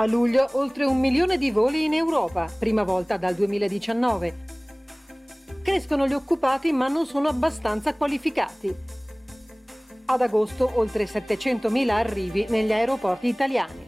A luglio oltre un milione di voli in Europa, prima volta dal 2019. Crescono gli occupati ma non sono abbastanza qualificati. Ad agosto oltre 700.000 arrivi negli aeroporti italiani.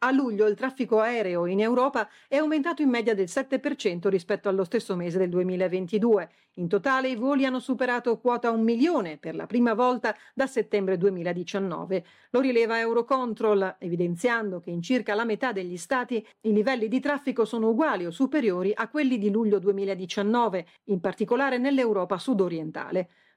A luglio il traffico aereo in Europa è aumentato in media del 7% rispetto allo stesso mese del 2022. In totale i voli hanno superato quota un milione per la prima volta da settembre 2019. Lo rileva Eurocontrol, evidenziando che in circa la metà degli stati i livelli di traffico sono uguali o superiori a quelli di luglio 2019, in particolare nell'Europa sudorientale.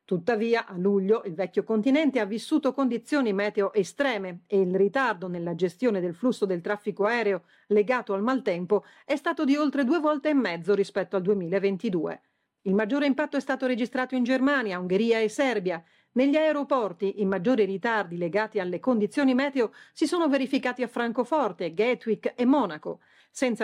Tuttavia, a luglio il vecchio continente ha vissuto condizioni meteo estreme e il ritardo nella gestione del flusso del traffico aereo legato al maltempo è stato di oltre due volte e mezzo rispetto al 2022. Il maggiore impatto è stato registrato in Germania, Ungheria e Serbia. Negli aeroporti i maggiori ritardi legati alle condizioni meteo si sono verificati a Francoforte, Gatwick e Monaco. Senza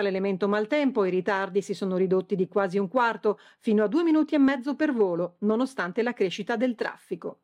l'elemento maltempo i ritardi si sono ridotti di quasi un quarto, fino a due minuti e mezzo per volo, nonostante la crescita del traffico.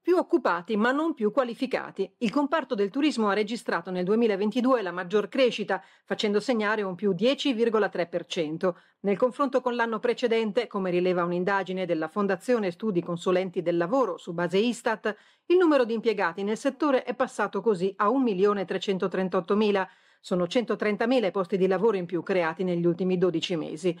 Più occupati ma non più qualificati. Il comparto del turismo ha registrato nel 2022 la maggior crescita, facendo segnare un più 10,3%. Nel confronto con l'anno precedente, come rileva un'indagine della Fondazione Studi Consulenti del Lavoro su base Istat, il numero di impiegati nel settore è passato così a 1.338.000. Sono 130.000 i posti di lavoro in più creati negli ultimi 12 mesi.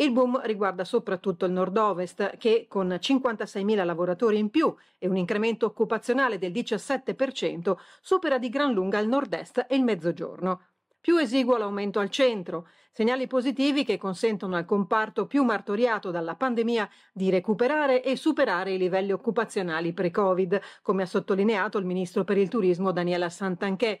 Il boom riguarda soprattutto il nord-ovest, che con 56.000 lavoratori in più e un incremento occupazionale del 17% supera di gran lunga il nord-est e il mezzogiorno. Più esiguo l'aumento al centro, segnali positivi che consentono al comparto più martoriato dalla pandemia di recuperare e superare i livelli occupazionali pre-Covid, come ha sottolineato il ministro per il turismo Daniela Santanchè,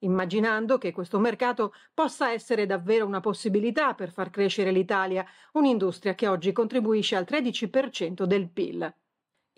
immaginando che questo mercato possa essere davvero una possibilità per far crescere l'Italia, un'industria che oggi contribuisce al 13% del PIL.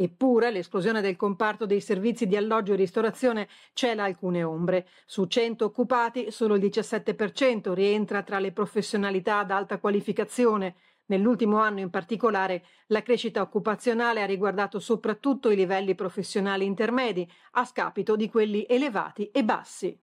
Eppure l'esplosione del comparto dei servizi di alloggio e ristorazione cela alcune ombre. Su 100 occupati solo il 17% rientra tra le professionalità ad alta qualificazione. Nell'ultimo anno in particolare la crescita occupazionale ha riguardato soprattutto i livelli professionali intermedi, a scapito di quelli elevati e bassi.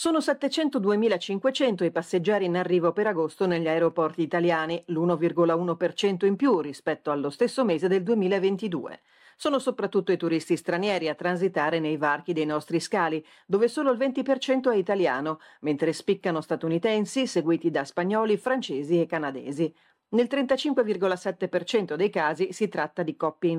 Sono 702.500 i passeggeri in arrivo per agosto negli aeroporti italiani, l'1,1% in più rispetto allo stesso mese del 2022. Sono soprattutto i turisti stranieri a transitare nei varchi dei nostri scali, dove solo il 20% è italiano, mentre spiccano statunitensi, seguiti da spagnoli, francesi e canadesi. Nel 35,7% dei casi si tratta di coppie in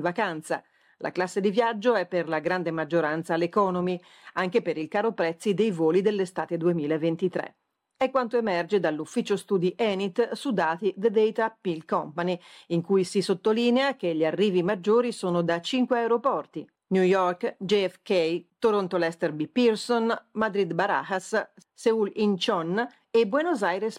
vacanza. La classe di viaggio è per la grande maggioranza l'economy, anche per il caro prezzi dei voli dell'estate 2023. È quanto emerge dall'ufficio studi Enit su dati The Data Pill Company, in cui si sottolinea che gli arrivi maggiori sono da cinque aeroporti. New York, JFK, Toronto Lester B. Pearson, Madrid Barajas, Seoul Incheon e Buenos Aires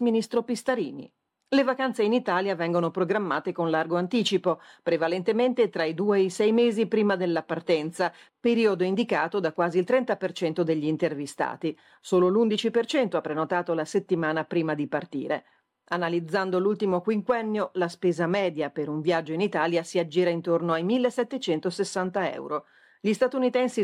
Ministro Pistarini. Le vacanze in Italia vengono programmate con largo anticipo, prevalentemente tra i due e i sei mesi prima della partenza, periodo indicato da quasi il 30% degli intervistati. Solo l'11% ha prenotato la settimana prima di partire. Analizzando l'ultimo quinquennio, la spesa media per un viaggio in Italia si aggira intorno ai 1760 euro. Gli statunitensi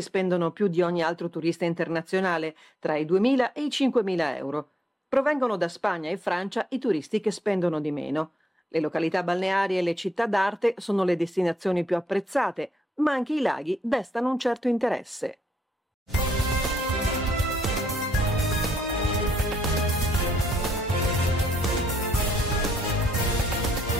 spendono più di ogni altro turista internazionale, tra i 2.000 e i 5.000 euro. Provengono da Spagna e Francia i turisti che spendono di meno. Le località balneari e le città d'arte sono le destinazioni più apprezzate, ma anche i laghi destano un certo interesse.